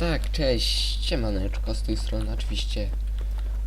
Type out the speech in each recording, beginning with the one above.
Tak, cześć, siemaneczko, z tej strony oczywiście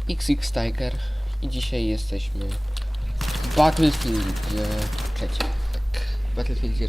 XX Tiger i dzisiaj jesteśmy w Battlefieldzie trzecim, tak, w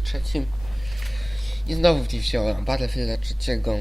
trzecim. I znowu wziąłem Battlefielda trzeciego.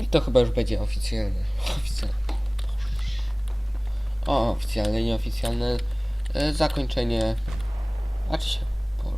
I to chyba już będzie oficjalne, oficjalne, o, oficjalne, nieoficjalne e, zakończenie, a czy się, Boże,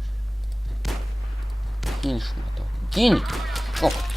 ginsz na to, gin, o,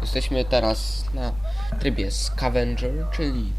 Jesteśmy teraz na trybie Scavenger, czyli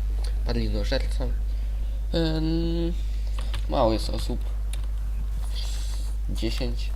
padlinożerca. Ym, mało jest osób. 10.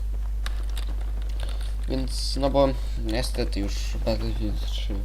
Więc, no bo niestety już Battlefield 3.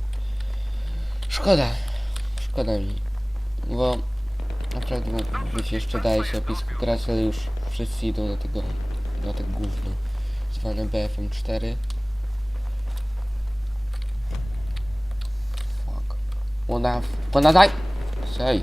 Szkoda. Szkoda mi. Bo naprawdę być jeszcze dalej się opisku grać, ale już wszyscy idą na tego, na te gówno zwane BFM4. Fuck. Wanna, wanna die? Say.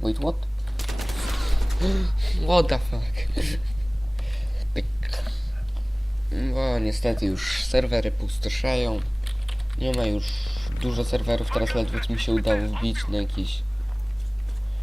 Wait, what? What the fuck? Bo niestety już serwery pustoszeją. Nie ma już dużo serwerów, teraz ledwo mi się udało wbić na jakieś...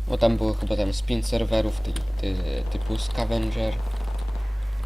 Bo tam było chyba tam z 5 serwerów ty, ty, typu Scavenger.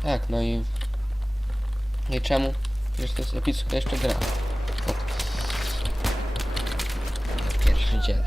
Tak, no i no i czemu? Przecież to jest epicka jeszcze gra. Pierwszy dzień.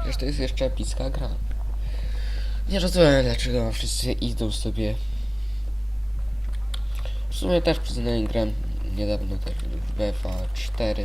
Przecież to jest jeszcze epicka gra. Nie rozumiem dlaczego wszyscy idą sobie. W sumie też przyznaję grę niedawno też w BFA 4.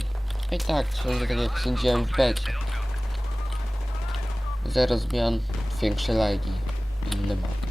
No i tak, sądzę tak jak sądziłem w becie. Zero zmian, większe lagi, inne mapy.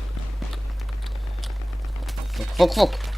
Fok, fok, fok!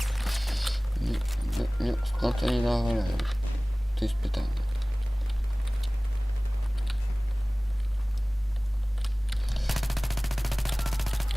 Nie, nie, nie, skąd oni nawalają? To jest pytanie.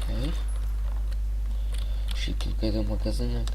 Okej. Okay. kilka jeden magazynek.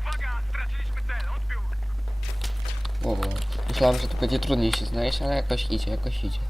Uwaga! Straciliśmy cel! Odbiór! Wow, wow. Myślałem, że to będzie trudniej się znaleźć, ale jakoś idzie, jakoś idzie.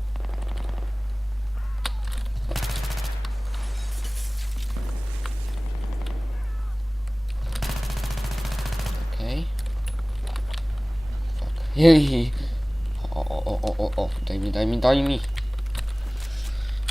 Okej. Fuck. Jej. O, o, o, o, o, o, daj mi, daj mi, daj mi.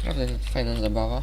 Naprawdę fajna zabawa.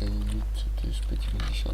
Daj mi, co to jest P90.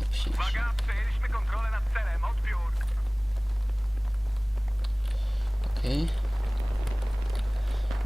Lepsi. Uwaga! Przejęliśmy kontrolę nad celem! Odbiór! Okej.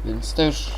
Więc to już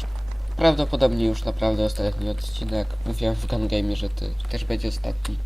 prawdopodobnie już naprawdę ostatni odcinek. Mówiłem w Gun Game, że to też będzie ostatni.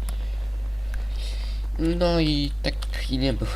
No i tak i nie był.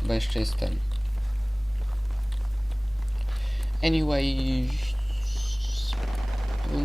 Chyba jeszcze jest ten. Anyway.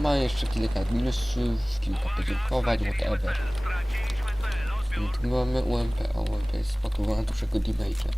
Ma jeszcze kilka minusów, kilka podziękowań, whatever. Tu mamy UMP, a UMP jest spakowana dużego damage'a.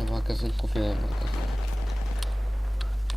A magazynków?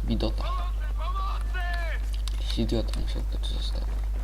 Widota. Pomocy! Pomocy! Jakiś idiota musiał to zostawić.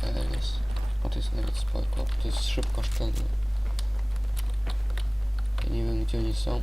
Teraz. O, to jest nawet spoko. To jest szybko szczelne. Ja nie wiem gdzie oni są.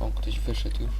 O, ktoś wyszedł już.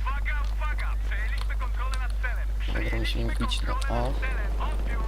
Uwaga! Uwaga! Przejęliśmy kontrolę nad celem! Dobra, musimy wbić na! Odbiór!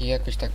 I jakoś tak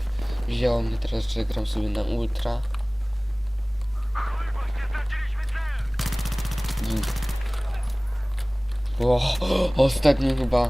wzięło mnie teraz, że gram sobie na ultra. Właśnie straciliśmy cel! Gin. O, ostatnim chyba,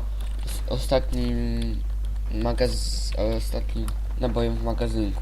ostatnim magaz, ostatnim nabojem w magazynku.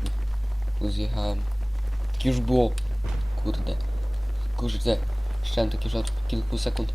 Tu zjechałem. Tak już było. Kurde. Kurde. Chciałem tak już od kilku sekund.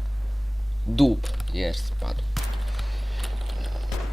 Dup. Jest, spadł.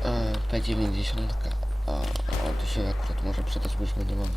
E, P90. O, o, to się akurat może przydać, bo już go mam.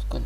Skąd,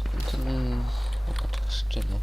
skąd ten... O, tak szczyno.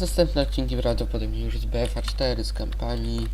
Następne odcinki prawdopodobnie już z BFA 4, z kampanii,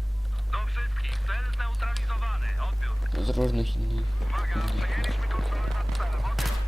Do wszystkich! Cel zneutralizowany! Odbiór! z różnych innych Uwaga! innych Przejęliśmy kontrolę nad celem! Odbiór!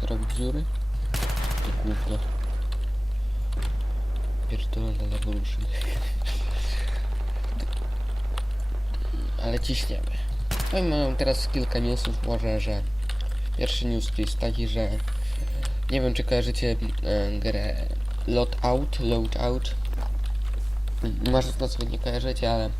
zrobić dziury. To gówno. pierdolę Evolution. Ale ciśniemy. No i mam teraz kilka newsów, może, że pierwszy news to jest taki, że nie wiem czy kojarzycie e, grę Loadout, Loadout. Może z nazwy nie kojarzycie, ale e,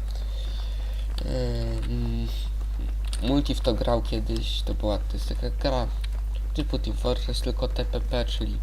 Multi w to grał kiedyś, to była to jest taka gra typu Team Fortress, tylko TPP, czyli yy,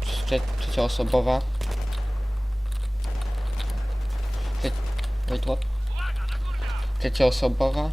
trze trzecioosobowa. Trzecioosobowa.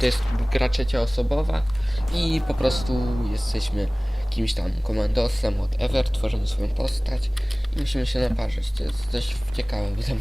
To jest gra trzecioosobowa i po prostu jesteśmy kimś tam komandosem, whatever, tworzymy swoją postać i musimy się naparzyć. To jest dość ciekawe, bo tam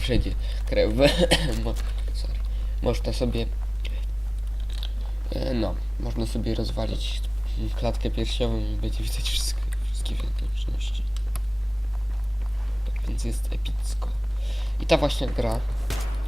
krew. Sorry. Można sobie E, No, można sobie rozwalić klatkę piersiową i będzie widać wszystkie, wszystkie wnętrzności. Tak więc jest epicko. I ta właśnie gra,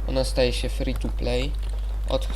ona staje się free to play. Od,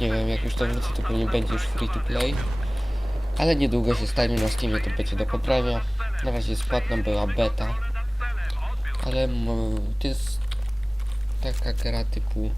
nie wiem, jak już to wróci, to pewnie będzie już free to play. Ale niedługo się stanie na Steamie, to będzie do pobrania. Na razie jest płatna, była beta. Ale to jest taka gra typu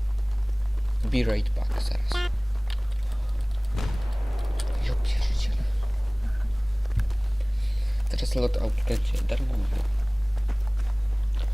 B-Rate Pack zaraz. Ja pierdzielę. Teraz loadout będzie darmowy.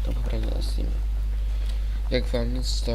To pobranie na Steamie. Jak wam nic to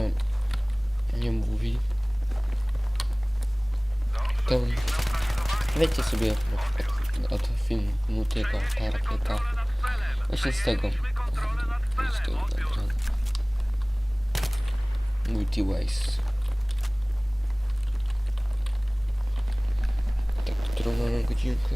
nie mówi, to wejdźcie sobie na przykład od filmu Mutiego, ta rakieta. Właśnie z tego. Tego. Multiways. Tak, którą mamy godzinkę.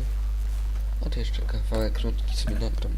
A to jeszcze kawałek krótki sobie nagram.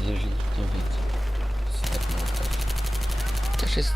Jeżeli nie montaż. Też jest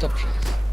dobrze jest.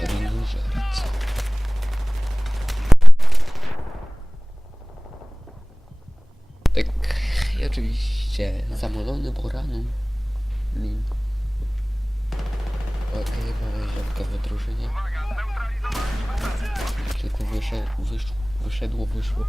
Ryżerca. Tak, oczywiście zamolony boranu. Lin. Okej, mamy ziomka w drużynie. Tylko wyszedł, wyszło, wyszedło, wyszło.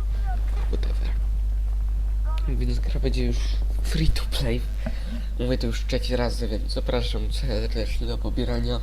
Whatever. Więc gra będzie już free to play. Mówię to już trzeci raz, więc zapraszam serdecznie do pobierania.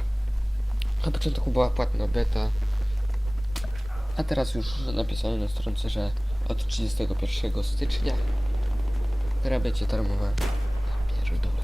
Na początku była płatna beta. A teraz już napisano na stronce, że od 31 stycznia gra będzie darmowa. Pierdolę.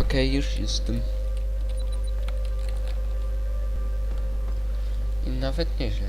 Okej, już jestem. I nawet nieźle.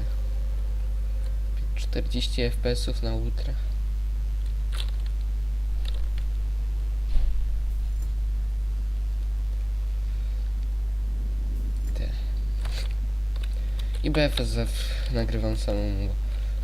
40 fps na ultra. Te. I BFSF nagrywam samemu.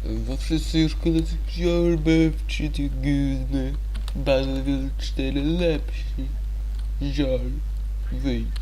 Bo wszyscy już koledzy wziął BF3 ty gówny. Battlefield 4 lepszy. Żal. Wyjdź.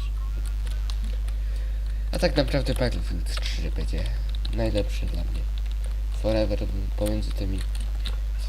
A tak naprawdę Battlefield 3 będzie najlepszy dla mnie. Forever pomiędzy tymi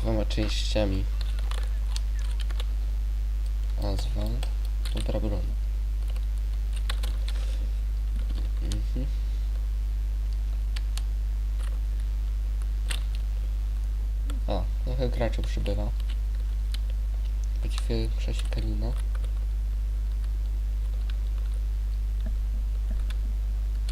dwoma częściami. Asphalt. Dobra broń. Mhm. O, trochę graczy przybywa. Być większa się kanina.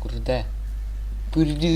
Kurde. Kurde.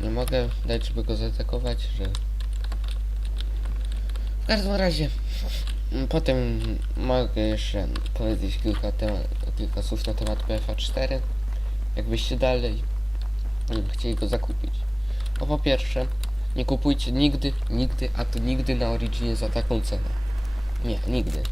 Nie mogę dać, żeby go zaatakować, że... W każdym razie, mm, potem mogę jeszcze powiedzieć kilka, temat, kilka słów na temat PFA 4. Jakbyście dalej chcieli go zakupić. No po pierwsze, nie kupujcie nigdy, nigdy, a to nigdy na Originie za taką cenę. Nie, nigdy.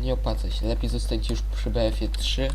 Nie opłaca się. Lepiej zostańcie już przy BF-ie 3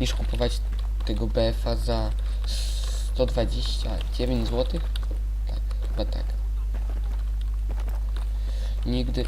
niż kupować tego BF-a za 129 zł. Tak, chyba tak. Nigdy.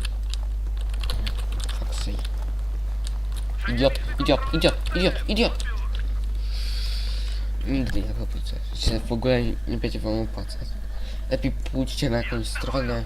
Foxy. Idiot, idiot, idiot, idiot, idiot. Nigdy nie kupujcie. Się w ogóle nie będzie wam opłacać. Lepiej pójdźcie na jakąś stronę,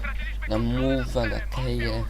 na Move, na Keje,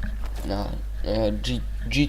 na e, G, G,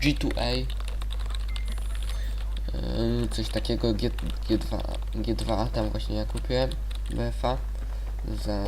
G2A. Coś takiego G, G2, G2, tam właśnie ja kupiłem BFA za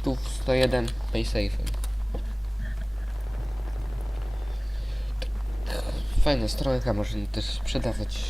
100, 101 PaySafe. Fajna stronka, można też sprzedawać.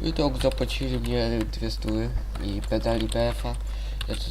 I to zapłacili mnie dwie stóły i pedali BFA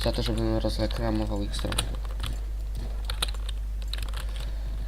za to, żebym rozreklamował ich stronę.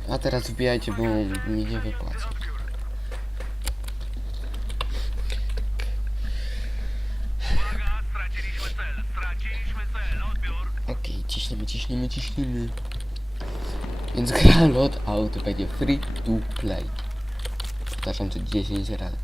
A teraz wbijajcie, bo mi nie wypłacą. Ciśniemy, ciśniemy, ciśniemy. Więc gra Lot Out będzie free to play. Powtarzam to 10 razy.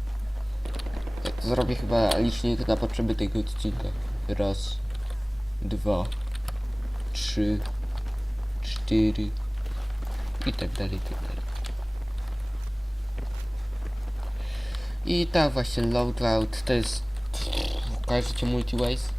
Zrobię chyba licznik na potrzeby tego odcinka. Raz, dwa, trzy, cztery i tak dalej, i tak dalej. I tak właśnie loadout to jest kojarzycie multiways?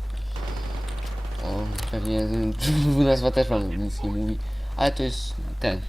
O, pewnie nazwa też wam nic nie mówi, ale to jest ten.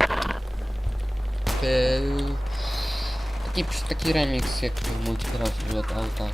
Taki, taki remix jak multicross lot auta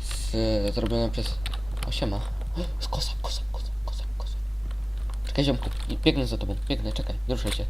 z, zrobiony przez Osiema. Z kosa, kosa, kosa, kosa, kosa. Czekaj ziomku, biegnę za tobą, biegnę, czekaj, nie ruszaj się.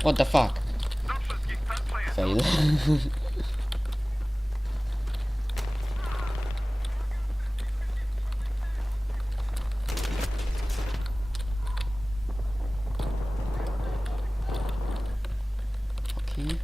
What the fuck? Fail. Okej.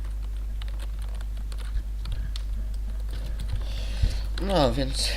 No, więc...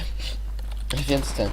Więc ten...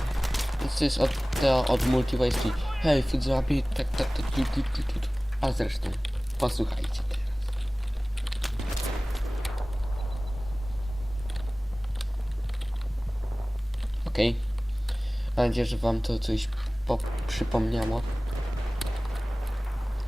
Więc to jest od, to od Multiways, czyli hej, food zabi, tak, tak, tak, tu, tu, tu. A zresztą, posłuchajcie teraz. Okej. Mam nadzieję, że wam to coś po przypomniało.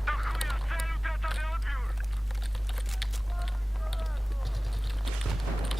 Do chuja cel utracowy. Odbiór.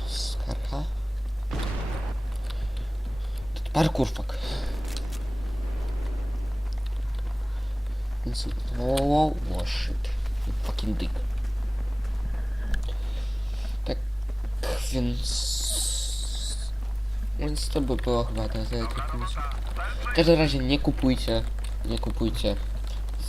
Skarha. Parkour, fuck. Więc... O, o, shit. Fucking dick. Tak, więc... Więc to by było chyba na tyle W każdym razie nie kupujcie, nie kupujcie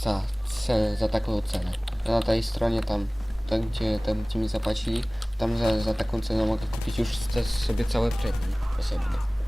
za, cenę, za taką cenę. Na tej stronie tam, tam gdzie, tam gdzie mi zapłacili, tam za, za taką cenę mogę kupić już sobie całe premium osobno.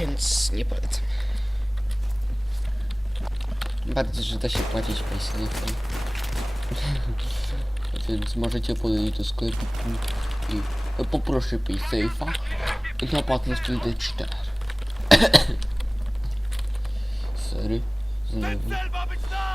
Więc nie polecam. Bardziej, że da się płacić PaySafe. Więc możecie podejść do sklepu i poproszę PaySafe'a na płatność LD4. Sorry. Znowu.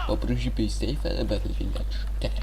Poprosi PaySafe na Battlefield 4.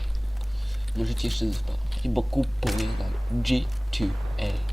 Możecie jeszcze zostawić, bo kupuję na G2A.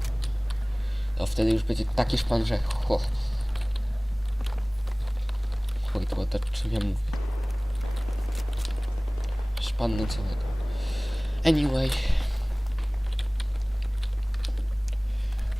A wtedy już będzie taki szpan, że ho. Chuj, to to czym ja mówię. Szpan na całego. Anyway.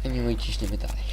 Anyway, ciśniemy dalej.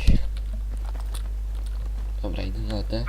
Dobra, idę na D.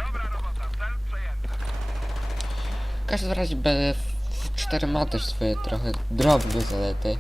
W każdym razie BF4 ma też swoje trochę drobne zalety.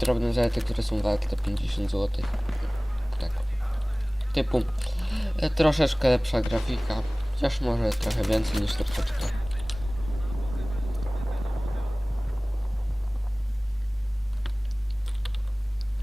Drobne zalety, które są warte 50 zł. Typu e, troszeczkę lepsza grafika. Chociaż może trochę więcej niż troszeczkę.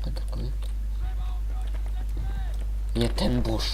Atakuj. Nie ten burz.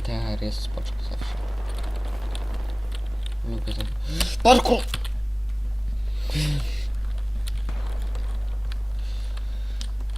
O, MTR jest spoczko zawsze. Lubię ten... Parku!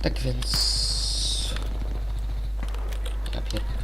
Tak więc... Ja pierdolę.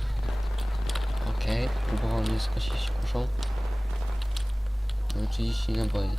Okej, próbował mnie skosić kuszą. No 30 naboi.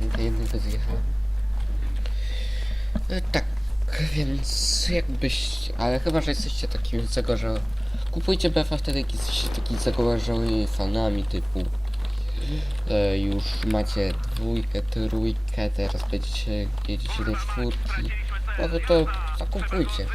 Do E, tak, więc jakbyś... Ale chyba, że jesteście takimi zagorzałymi... Kupujcie BFA wtedy, jak jesteście takimi zagorzałymi fanami typu... E, już macie dwójkę, trójkę, teraz będziecie, jedziecie do czwórki. No to, to zakupujcie.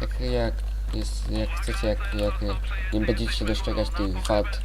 Tak jak jest, jak chcecie, jak, jak nie, będziecie dostrzegać tych wad,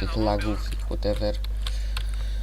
tych lagów, whatever,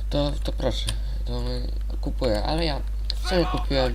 to, to proszę, to kupuję, ale ja wczoraj kupiłem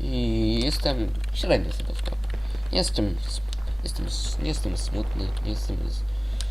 i jestem średnio. Nie Jestem, jestem, nie jestem smutny, nie jestem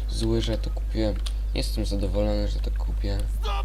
zły, że to kupiłem, nie jestem zadowolony, że to kupiłem.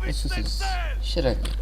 Jest, jest, jest średnio.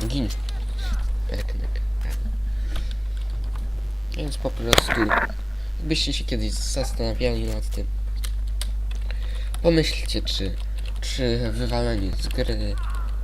Tak. Gin. Więc po prostu, jakbyście się kiedyś zastanawiali nad tym, pomyślcie, czy, czy wywalenie z gry,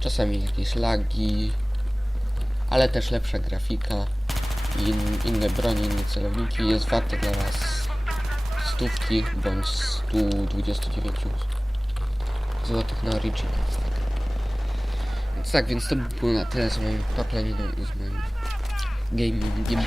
czasami jakieś lagi, ale też lepsza grafika i in, inne broni, inne celowniki jest warte dla was stówki bądź 129 złotych na Origin. Więc tak, więc to by było na tyle z moim paplaniną i z moim gamingiem.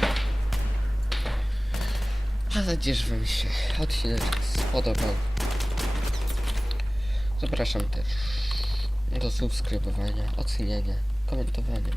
Mam nadzieję, że wam się odcinek spodobał. Zapraszam też do subskrybowania, oceniania, komentowania.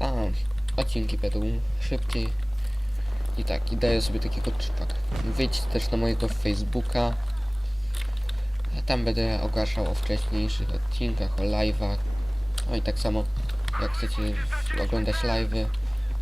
A, odcinki będą szybciej. I tak, i daję sobie takiego czypak. Wejdźcie też na mojego Facebooka. Tam będę ogłaszał o wcześniejszych odcinkach, o live'ach. No i tak samo, jak chcecie oglądać live'y,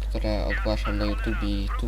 które ogłaszam na YouTube i tu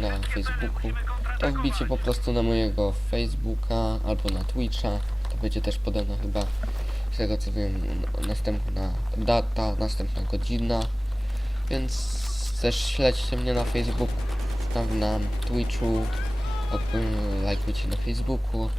na Facebooku, to wbijcie po prostu na mojego Facebooka albo na Twitcha. To będzie też podana chyba, z tego co wiem, następna data, następna godzina. Więc też śledźcie mnie na Facebooku, tam na Twitchu, lajkujcie na Facebooku.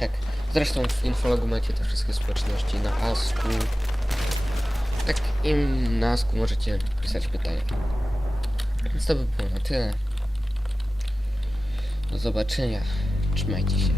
Tak, zresztą w infologu macie te wszystkie społeczności na Asku. Tak, i na Asku możecie pisać pytania. Więc to by było na tyle. Do zobaczenia. Trzymajcie się.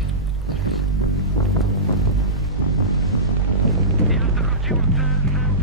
Ja dochodziło cel zneutralizowany.